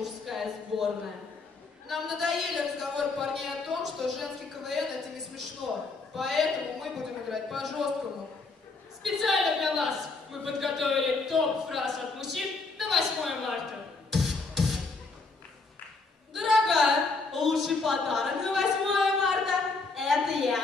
мужская сборная. Нам надоели разговоры парней о том, что женский КВН это не смешно. Поэтому мы будем играть по-жесткому. Специально для вас мы подготовили топ фраз от мужчин на 8 марта. Дорогая, лучший подарок на 8 марта – это я.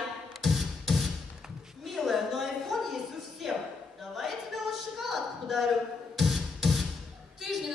Милая, но айфон есть у всех. Давай я тебе лучше шоколадку подарю.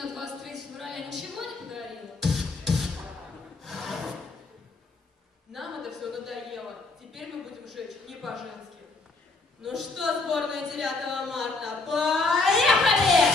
На 23 февраля ничего не подарила. Нам это все надоело. Теперь мы будем жечь не по-женски. Ну что, сборная 9 марта, поехали!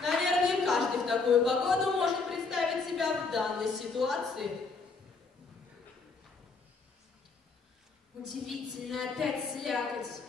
Наверное, каждый в такую погоду может представить себя в данной ситуации. Удивительно, опять слякоть.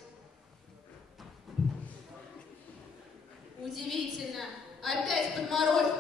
Удивительно. Опять подморозь.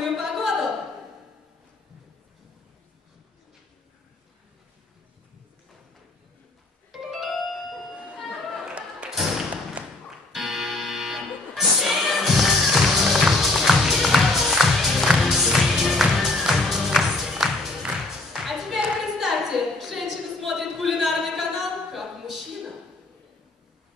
remember?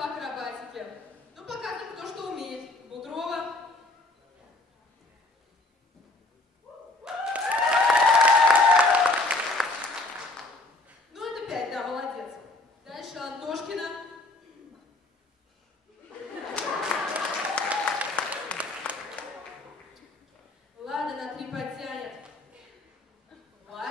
Нас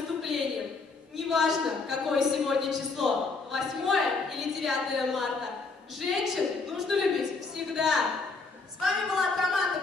наступлением. Неважно, какое сегодня число, 8 или 9 марта, женщин нужно любить всегда. С вами была Романна